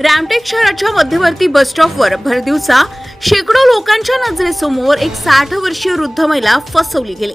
रामटेक शहराच्या मध्यवर्ती बस स्टॉपवर भरदिवसा शेकडो लोकांच्या नजरेसमोर एक साठ वर्षीय वृद्ध महिला फसवली गेली.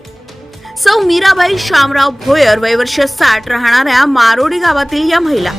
सौ मीराबाई शामराव भोयर वयवर्ष साठ राहणाऱ्या मारोडी गावातील या महिला.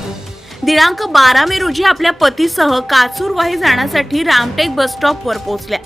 दिनांक बारा मे रोजी आपल्या पतीसह काचूरवाही जाण्यासाठी रामटेक बस स्टॉपवर पोहोचल्या.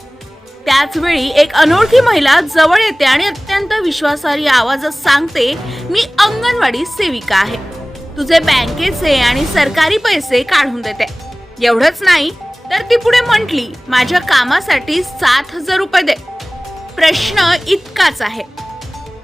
त्याचवेळी एक अनोळखी महिला जवळ येते आणि अत्यंत विश्वासार्ह आवाजात सांगते मी अंगणवाडी सेविका आहे. तुझे बँकेचे आणि सरकारी पैसे काढून देते. एवढंच नाही तर ती पुढे म्हटली माझ्या कामासाठी सात हजार रुपये दे. प्रश्न इतकाच आहे.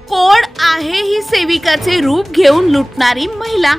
कोण आहे ही सेविकाचे रूप घेऊन लुटणारी महिला?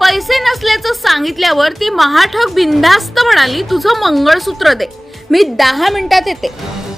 पैसे नसल्याचं सांगितल्यावर ती महाठग बिंदास्त म्हणाली तुझं मंगळसूत्र दे. मी दहा मिनिटात येते.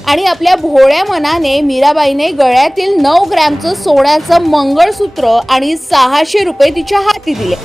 आणि आपल्या भोळ्या मनाने मीराबाईने गळ्यातील नऊ ग्रॅमचं सोन्याचं मंगळसूत्र आणि सहाशे रुपये तिच्या हाती दिले.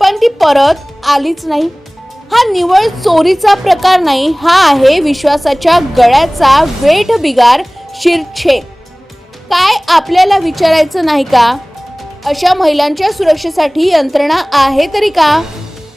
पण ती परत आलीच नाही. हा निवळ चोरीचा प्रकार नाही हा आहे विश्वासाच्या गळ्याचा वेठ बिगार शिरछेद काय आपल्याला विचारायचं नाही का? अशा महिलांच्या सुरक्षेसाठी यंत्रणा आहे तरी का?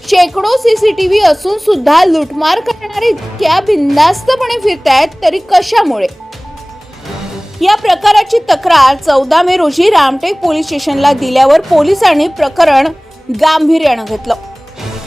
शेकडो सीसीटीव्ही असून सुद्धा लुटमार करणारे इतक्या बिंदास्तपणे फिरतायत तरी कशामुळे? या प्रकाराची तक्रार चौदा मे रोजी रामटेक पोलीस स्टेशनला दिल्यावर पोलिसांनी प्रकरण गांभीर्यानं घेतलं.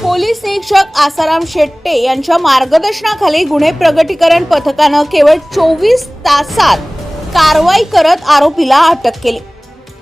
पोलीस निरीक्षक आसाराम शेट्टे यांच्या मार्गदर्शनाखाली गुन्हे प्रगटीकरण पथकानं केवळ चोवीस तासात कारवाई करत आरोपीला अटक केली.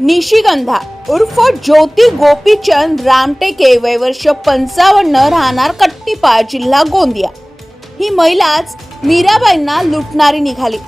निशिगंधा उर्फ ज्योती गोपीचंद रामटेके वयवर्ष पंचावन्न राहणार कट्टीपा जिल्हा गोंदिया. ही महिलाच मीराबाईंना लुटणारी निघाली.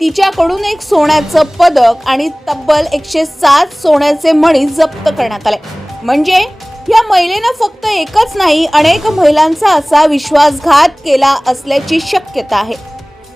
तिच्याकडून एक सोन्याचं पदक आणि तब्बल एकशे सात सोन्याचे मणी जप्त करण्यात आले. म्हणजे या महिलेनं फक्त एकच नाही अनेक महिलांचा असा विश्वासघात केला असल्याची शक्यता आहे.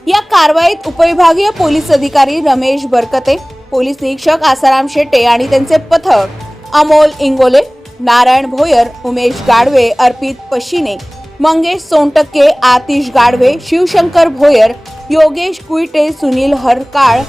या कारवाईत उपविभागीय पोलीस अधिकारी रमेश बरकते पोलीस निरीक्षक आसाराम शेटे आणि त्यांचे पथक अमोल इंगोले नारायण भोयर उमेश गाडवे अर्पित पशिने मंगेश सोनटक्के आतिश गाडवे शिवशंकर भोयर योगेश कुईटे सुनील हरकाळ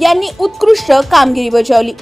यांनी उत्कृष्ट कामगिरी बजावली.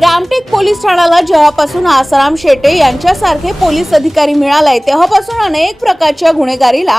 रामटेक पोलीस ठाण्याला जेव्हापासून आसाराम शेटे यांच्यासारखे पोलीस अधिकारी मिळालाय तेव्हापासून अनेक प्रकारच्या गुन्हेगारीला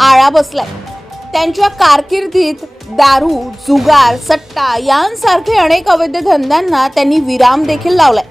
आळा बसलाय. त्यांच्या कारकिर्दीत दारू जुगार सट्टा यांसारखे अनेक अवैध धंद्यांना त्यांनी विराम देखील लावलाय.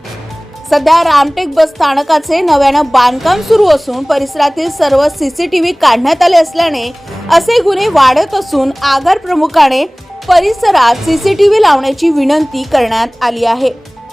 सध्या रामटेक बस स्थानकाचे नव्यानं बांधकाम सुरू असून परिसरातील सर्व सीसीटीव्ही काढण्यात आले असल्याने असे गुन्हे वाढत असून आगार प्रमुखाने परिसरात सीसीटीव्ही लावण्याची विनंती करण्यात आली आहे.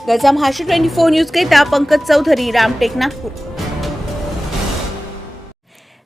गजा हाशी ट्वेंटी फोर न्यूज केता पंकज चौधरी रामटेक नागपूर.